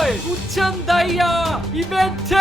출발 9천 다이아 이벤트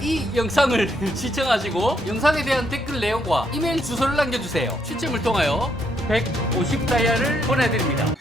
이 영상을 시청하시고 영상에 대한 댓글 내용과 이메일 주소를 남겨주세요 추첨을 통하여 150 다이아를 보내드립니다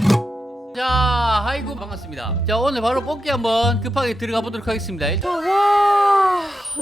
자, 아이고 반갑습니다. 자, 오늘 바로 뽑기 한번 급하게 들어가 보도록 하겠습니다. 일단 와,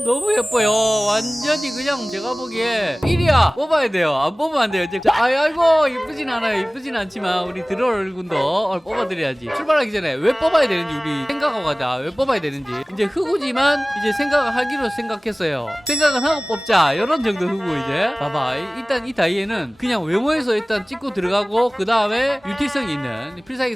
너무 예뻐요. 완전히 그냥 제가 보기에 1위야. 뽑아야 돼요. 안 뽑으면 안 돼요. 이제 아이고 이쁘진 않아요. 이쁘진 않지만 우리 들어올 군도 어, 뽑아드려야지. 출발하기 전에 왜 뽑아야 되는지 우리 생각하고 가자. 왜 뽑아야 되는지. 이제 흑우지만 이제 생각을 하기로 생각했어요. 생각은 하고 뽑자. 이런 정도 흑우 이제. 봐봐. 이- 일단 이 다이에는 그냥 외모에서 일단 찍고 들어가고 그 다음에 유틸성이 있는 필살기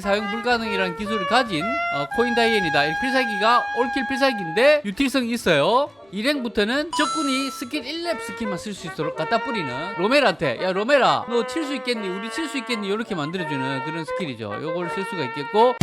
사용 불가능이라는 기술을 가진 어, 코인 다이앤이다. 이 필살기가 올킬 필살기인데 유틸성이 있어요. 일행부터는 적군이 스킬 1렙 스킬만 쓸 수 있도록 갖다 뿌리는 로멜한테 야 로멜아 너 칠 수 있겠니 우리 칠 수 있겠니 이렇게 만들어주는 그런 스킬이죠 요걸 쓸 수가 있겠고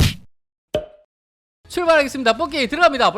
출발하겠습니다. 뽑기 들어갑니다.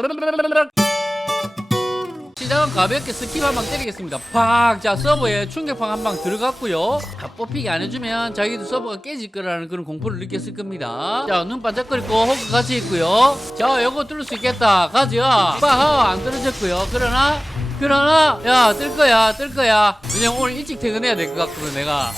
시작은 가볍게 스킵 한 방 때리겠습니다. 팍! 자 서버에 충격파 한방 들어갔고요. 다 뽑히게 안 해주면 자기도 서버가 깨질 거라는 그런 공포를 느꼈을 겁니다. 자 눈 반짝거리고 호크 같이 있고요. 자 요거 뚫을 수 있겠다. 가자 빠하 안 떨어졌고요. 그러나 그러나 야 뜰 거야 뜰 거야. 그냥 오늘 일찍 퇴근해야 될 것 같거든 내가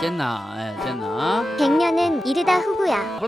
쨌나. 예 쨌나. 백년은 이르다 후구야.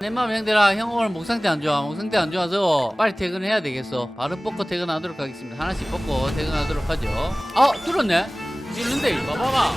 내 마음 형들아 형 오늘 목 상태 안 좋아. 목 상태 안 좋아서 빨리 퇴근해야 되겠어. 바로 뽑고 퇴근하도록 하겠습니다. 하나씩 뽑고 퇴근하도록 하죠. 아 뚫었네. 뚫는데 이거 봐봐봐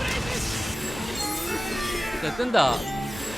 자 뜬다.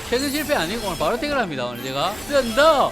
퇴근 실패 아니고 오늘 바로 퇴근합니다 오늘 제가. 뜬다.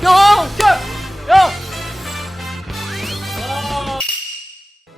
형! 형! 형!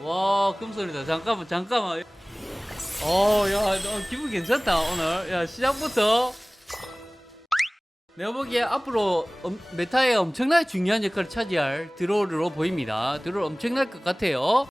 와 금소리다. 잠깐만 잠깐만 어, 야, 너 기분 괜찮다, 오늘. 야, 시작부터. 내가 보기에 앞으로 엄- 메타에 엄청나게 중요한 역할을 차지할 드로우로 보입니다. 드로우 엄청날 것 같아요.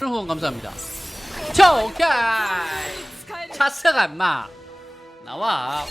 후원 감사합니다. 자, 오케이. 차스가 임마. 나와.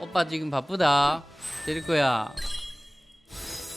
오빠 지금 바쁘다. 데릴 거야.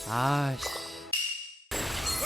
아씨.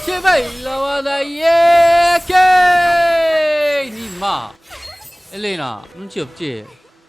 제발 일나와 나의 게이! 니 임마. 엘레이나 눈치 없지?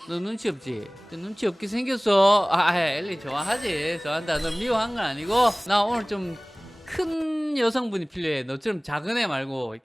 너 눈치 없지? 너 눈치 없게 생겼어. 아, 아, 엘레이 좋아하지. 좋아한다. 너 미워한 건 아니고 나 오늘 좀 큰 여성분이 필요해. 너처럼 작은 애 말고.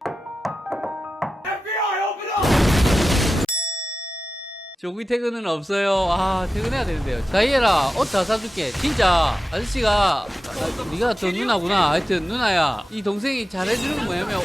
조기 퇴근은 없어요. 아 퇴근해야 되는데요. 다이애라 옷 다 사줄게. 진짜 아저씨가 아, 네가 저 누나구나. 하여튼 누나야 이 동생이 잘해주는 거 뭐냐면 옷,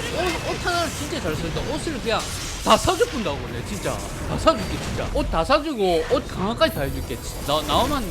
옷 하나를 진짜 잘 쓴다. 옷을 그냥 다 사줘본다고 그래 진짜 다 사줄게 진짜 옷 다 사주고 옷 강화까지 다 해줄게 나 나오면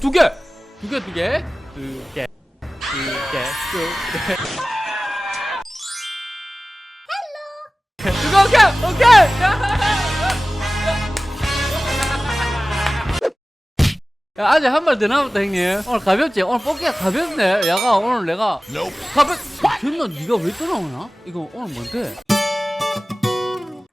두 개, 두 개, 두 개, 두 개, 두 개, 두 개. 헬로. 오케이, 오케이. 야, 아직 한 발 더 남았다 형님. 오늘 가볍지? 오늘 뽑기가 가볍네. 야가 오늘 내가 가볍... 됐나? 네가 왜 떠나오나? 이거 오늘 뭔데?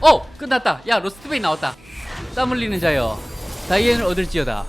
어! 끝났다. 야 로스트베이 나왔다. 땀 흘리는 자여. 다이앤을 얻을지어다.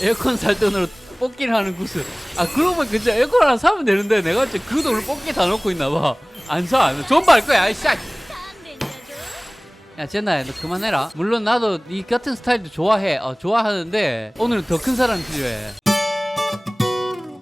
에어컨 살 돈으로 뽑기를 하는 구슬. 아 그러면 진짜 에어컨 하나 사면 되는데 내가 진짜 그 돈을 뽑기 다 넣고 있나봐. 안 사안 존버할 거야 아이 씨 야 젠나야 너 그만해라 물론 나도 이 같은 스타일도 좋아해 어 좋아하는데 오늘은 더 큰 사람이 필요해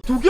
두 개!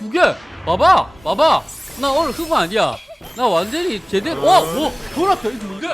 두 개! 봐봐! 봐봐! 나 오늘 흑우 아니야 나 완전히 제대로 어! 뭐! 돌았다 이두 개!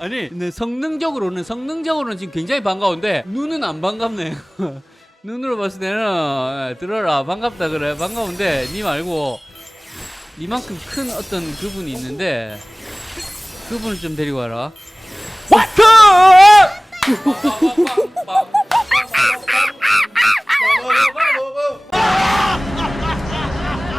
아니 근데 성능적으로는 성능적으로는 지금 굉장히 반가운데 눈은 안 반갑네 눈으로 봤을 때는 예, 들어라 반갑다 그래 반가운데 니 말고 니만큼 큰 어떤 그분이 있는데 그분을 좀 데리고 와라. 와트!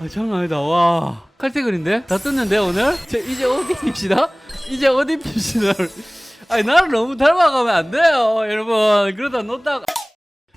아, 장난 아니다. 와. 칼퇴근인데? 다 떴는데, 오늘? 저, 이제 어디 핍시다? 이제 어디 핍시다? 아니, 나를 너무 닮아가면 안 돼요, 여러분. 그러다 놓다가.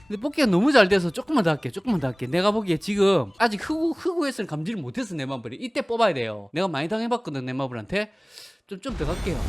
근데 뽑기가 너무 잘 돼서 조금만 더 할게 조금만 더 할게 내가 보기에 지금 아직 흑우, 흑우에서는 감지를 못해서 내 마블이 이때 뽑아야 돼요. 내가 많이 당해봤거든 내 마블한테. 좀 좀 더 갈게요.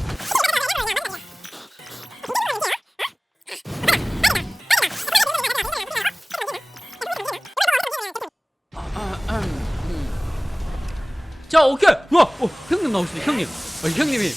자 오케이! 와! 어, 형님 나오시네 형님. 어, 형님이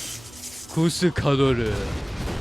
구스카도르.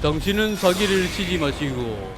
당신은 사기를 치지 마시고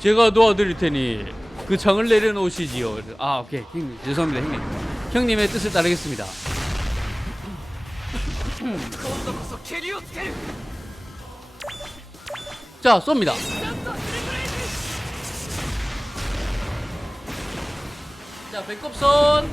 제가 도와드릴 테니 그 창을 내려놓으시지요 아 오케이 형님 죄송합니다 형님 형님의 뜻을 따르겠습니다 자 쏩니다 じゃあベッコプソン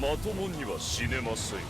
まともには死ねませんク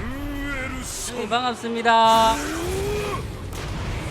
ルエルソ 네, 반갑습니다.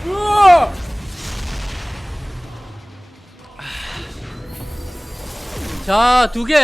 우와! 자, 두 개.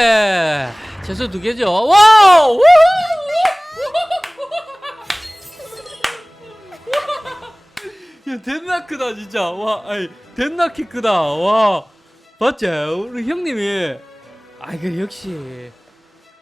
최소 두 개죠. 와! 우! 야, 덴마크다 진짜. 와, 아이, 덴마키 크다. 와. 봤지? 우리 형님이 아, 그 역시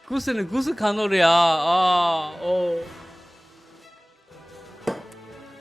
구스는 구스 카노르야. 아, 어.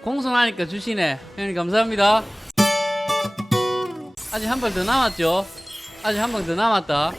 공손하니까 주시네. 형님 감사합니다. 아직 한 발 더 남았죠? 아직 한 방 더 남았다.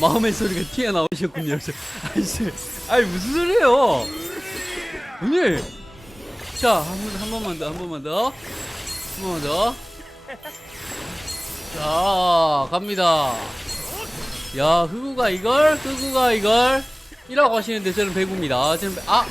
마음의 소리가 튀어나오셨군요. 아이씨, 아이 무슨 소리예요? 형님. 자, 한, 번만 더, 한 번만 더. 한 번만 더. 자, 갑니다. 야, 흑우가 이걸, 흑우가 이걸. 이라고 하시는데 저는 배구입니다. 저는 배, 아!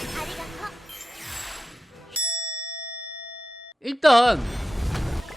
일단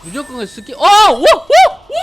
무조건 스키 아! 와! 와! 와!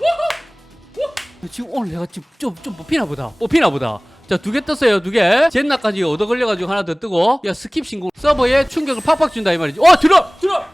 와! 지금 오늘 내가 지금 좀, 좀 뽑히나 보다 뽑히나 보다 자 두 개 떴어요 두 개 젠나까지 얻어 걸려가지고 하나 더 뜨고 야 스킵 신공 서버에 충격을 팍팍 준다 이 말이지 어 들어 들어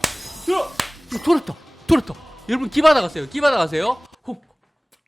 들어 어, 돌았다 돌았다 여러분 기 받아가세요 기 받아가세요 호,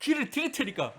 기를 트리트니까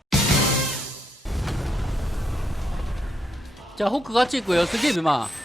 자 호크 같이 있고요 스킵! 오!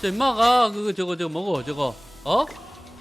저 임마가 그거 저거 저거 먹어 저거 어?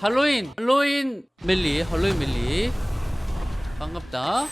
할로윈 할로윈 멜리 할로윈 멜리. 반갑다.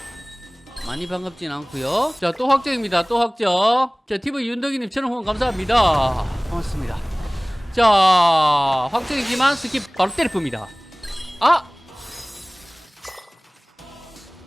많이 반갑진 않고요. 자 또 확정입니다. 또 확정. 자 TV 윤덕이님 천원 후원 감사합니다. 고맙습니다. 자 확정이지만 스킵 바로 때려 봅니다. 아!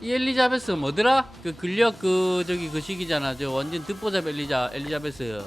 이 엘리자베스 뭐더라? 그 근력 그 저기 그 시기잖아. 저 완전 듣보잡 엘리자 엘리자베스.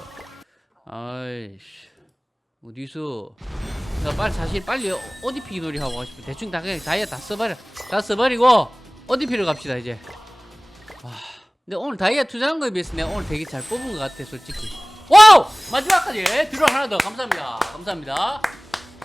아이씨 어디서 나 빨리 사실 빨리 어디 피기 놀이 하고 가고 싶어 대충 다 그냥 다이아 다 써버려. 다 써버리고 어디피로 갑시다 이제. 와 근데 오늘 다이아 투자한 거에 비해서 내가 오늘 되게 잘 뽑은 것 같아 솔직히. 와우! 마지막까지. 드론 하나 더. 감사합니다. 감사합니다.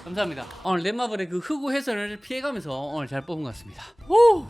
감사합니다. 오늘 넷마블의 그 흑우 해선을 피해가면서 오늘 잘 뽑은 것 같습니다. 오!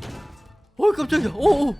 오 깜짝이야. 오오.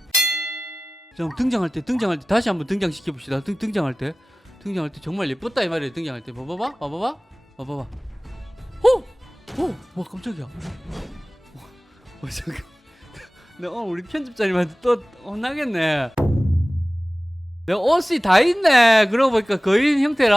자 등장할 때 등장할 때 다시 한번 등장시켜 봅시다. 등, 등장할 때 등장할 때 정말 예뻤다 이 말이에요. 등장할 때. 봐봐봐. 봐봐봐. 봐봐봐. 오! 오! 와 깜짝이야. 어, 어 잠깐. 내가 오늘 우리 편집자님한테 또 혼나겠네. 내 옷이 다 있네. 그러고 보니까 거인 형태라.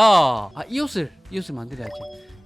아 이 옷을 이 옷을 만들어야지.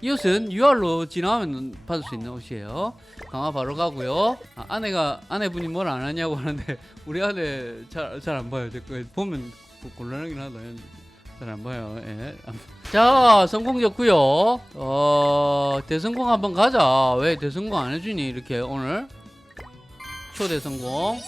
이 옷은 UR로 진화하면 받을 수 있는 옷이에요. 강화 바로 가고요. 아, 아내가 아내분이 뭘 안 하냐고 하는데 우리 아내 잘 잘 안 봐요. 저 보면 곤란하긴 하다 잘안 봐요. 예. 자, 성공 좋고요. 어, 대성공 한번 가자. 왜 대성공 안 해주니? 이렇게 오늘 초대 성공.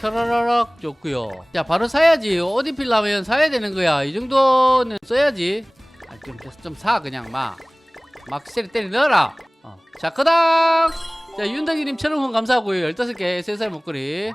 차라라락 좋고요. 자, 바로 사야지. 어디 필라면 사야 되는 거야. 이 정도는 써야지. 아, 좀, 좀 사, 그냥 막. 막 세리 때리 넣어라. 어. 자, 크당! 자, 윤덕이님 천원 감사하고요. 15개 3살 목걸이.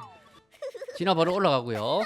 진화 바로 올라가고요.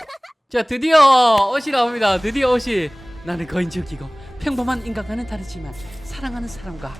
자 드디어 옷이 나옵니다. 드디어 옷이 나는 거인적이고 평범한 인간과는 다르지만 사랑하는 사람과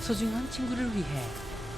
소중한 친구를 위해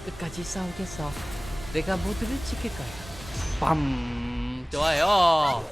끝까지 싸우겠어. 내가 모두를 지킬 거야. 빰. 좋아요.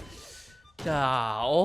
자오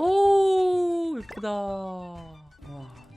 예쁘다. 와,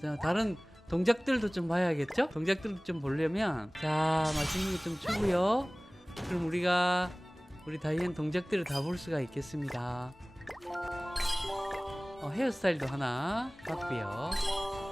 자 다른 동작들도 좀 봐야겠죠? 동작들도 좀 보려면 자 맛있는 거 좀 주고요. 그럼 우리가 우리 다이앤 동작들을 다 볼 수가 있겠습니다 어, 헤어스타일도 하나 바꾸요.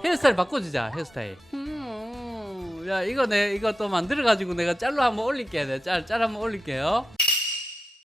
헤어스타일 바꿔주자. 헤어스타일. 음, 야 이거 내 이거 또 만들어 가지고 내가 짤로 한번 올릴게. 내가 짤, 짤 한번 올릴게요.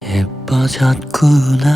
예뻐졌구나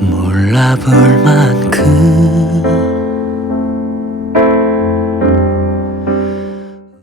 몰라볼 만큼